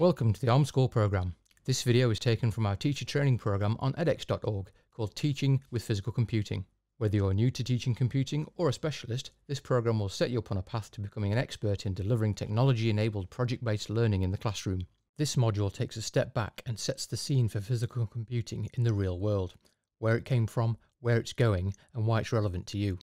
Welcome to the ARM School program. This video is taken from our teacher training program on edX.org called Teaching with Physical Computing. Whether you're new to teaching computing or a specialist, this program will set you up on a path to becoming an expert in delivering technology-enabled project-based learning in the classroom. This module takes a step back and sets the scene for physical computing in the real world, where it came from, where it's going, and why it's relevant to you.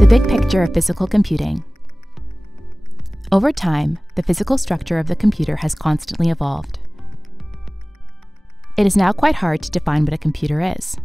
The big picture of physical computing. Over time, the physical structure of the computer has constantly evolved. It is now quite hard to define what a computer is.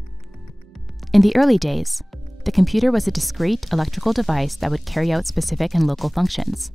In the early days, the computer was a discrete electrical device that would carry out specific and local functions.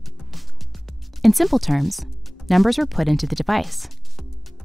In simple terms, numbers were put into the device.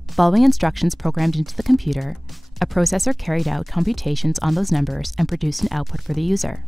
Following instructions programmed into the computer, a processor carried out computations on those numbers and produced an output for the user.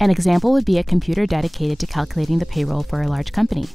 An example would be a computer dedicated to calculating the payroll for a large company.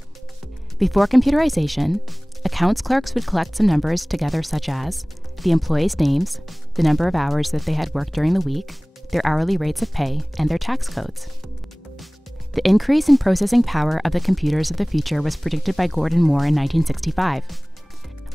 Before computerization, accounts clerks would collect some numbers together such as the employees' names, the number of hours that they had worked during the week, their hourly rates of pay, and their tax codes. The increase in processing power of the computers of the future was predicted by Gordon Moore in 1965.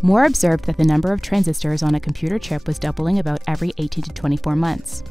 Moore observed that the number of transistors on a computer chip was doubling about every 18 to 24 months.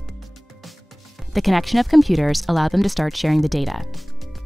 The connection of computers allowed them to start sharing the data.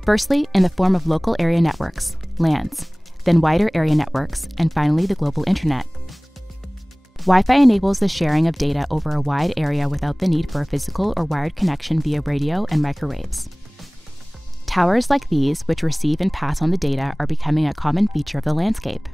Firstly, in the form of local area networks, LANs, then wider area networks, and finally the global internet. Wi Fi enables the sharing of data over a wide area without the need for a physical or wired connection via radio and microwaves. Towers like these, which receive and pass on the data, are becoming a common feature of the landscape.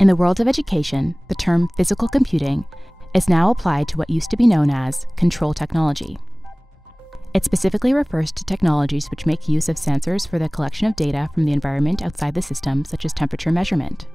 In the world of education, the term physical computing is now applied to what used to be known as control technology. It specifically refers to technologies which make use of sensors for the collection of data from the environment outside the system, such as temperature measurement.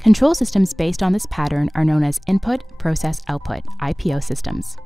Control systems based on this pattern are known as Input Process Output IPO systems.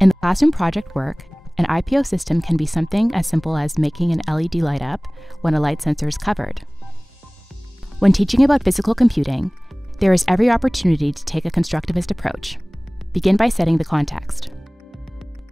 In the classroom project work, an IPO system can be something as simple as making an LED light up when a light sensor is covered. When teaching about physical computing, there is every opportunity to take a constructivist approach. Begin by setting the context.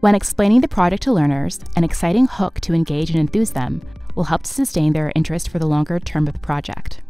When explaining the project to learners, an exciting hook to engage and enthuse them will help to sustain their interest for the longer term of the project.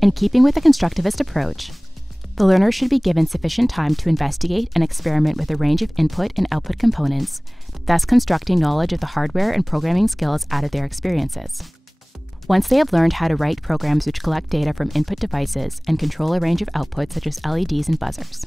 In keeping with the constructivist approach, the learner should be given sufficient time to investigate and experiment with a range of input and output components, thus constructing knowledge of the hardware and programming skills out of their experiences. Once they have learned how to write programs which collect data from input devices and control a range of outputs such as LEDs and buzzers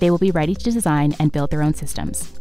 they will be ready to design and build their own systems.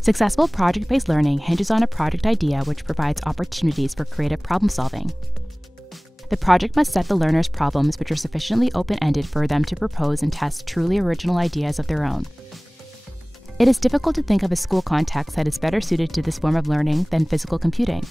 Successful project based learning hinges on a project idea which provides opportunities for creative problem solving. The project must set the learners problems which are sufficiently open ended for them to propose and test truly original ideas of their own. It is difficult to think of a school context that is better suited to this form of learning than physical computing.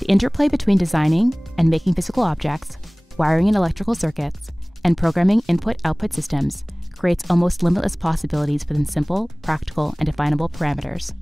The interplay between designing and making physical objects, wiring and electrical circuits, and programming input output systems creates almost limitless possibilities within simple, practical, and definable parameters.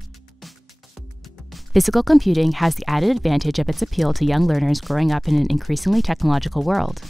Physical computing has the added advantage of its appeal to young learners growing up in an increasingly technological world.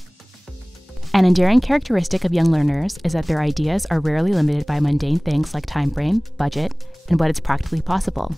An enduring characteristic of young learners is that their ideas are rarely limited by mundane things like time frame, budget, and what is practically possible.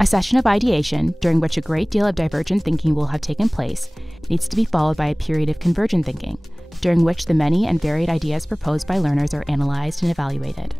A session of ideation, during which a great deal of divergent thinking will have taken place, needs to be followed by a period of convergent thinking, during which the many and varied ideas proposed by learners are analyzed and evaluated.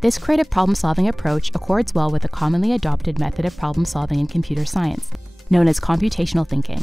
This creative problem solving approach accords well with a commonly adopted method of problem solving in computer science, known as computational thinking.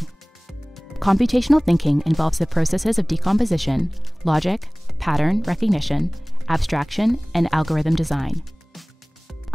Computational thinking involves the processes of decomposition, logic, pattern recognition, abstraction, and algorithm design.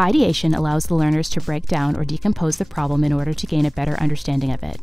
Ideation allows the learners to break down or decompose the problem in order to gain a better understanding of it.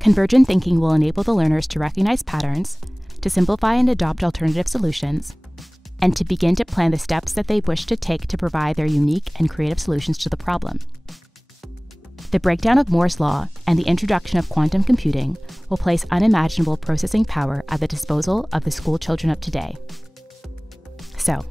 Convergent thinking will enable the learners to recognize patterns, to simplify and adopt alternative solutions, and to begin to plan the steps that they wish to take to provide their unique and creative solutions to the problem. The breakdown of Moore's Law and the introduction of quantum computing will place unimaginable processing power at the disposal of the school children of today. So,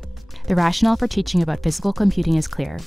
the rationale for teaching about physical computing is clear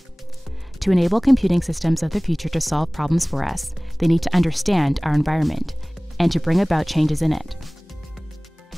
to enable computing systems of the future to solve problems for us, they need to understand our environment and to bring about changes in it.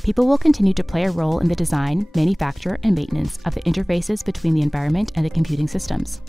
People will continue to play a role in the design, manufacture, and maintenance of the interfaces between the environment and the computing systems.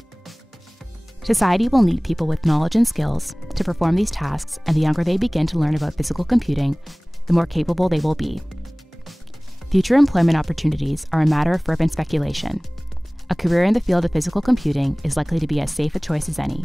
Society will need people with knowledge and skills to perform these tasks, and the younger they begin to learn about physical computing, the more capable they will be. Future employment opportunities are a matter of fervent speculation. A career in the field of physical computing is likely to be as safe a choice as any.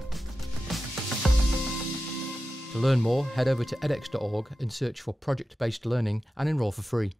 To learn more, head over to edX.org and search for project based learning and enrol for free.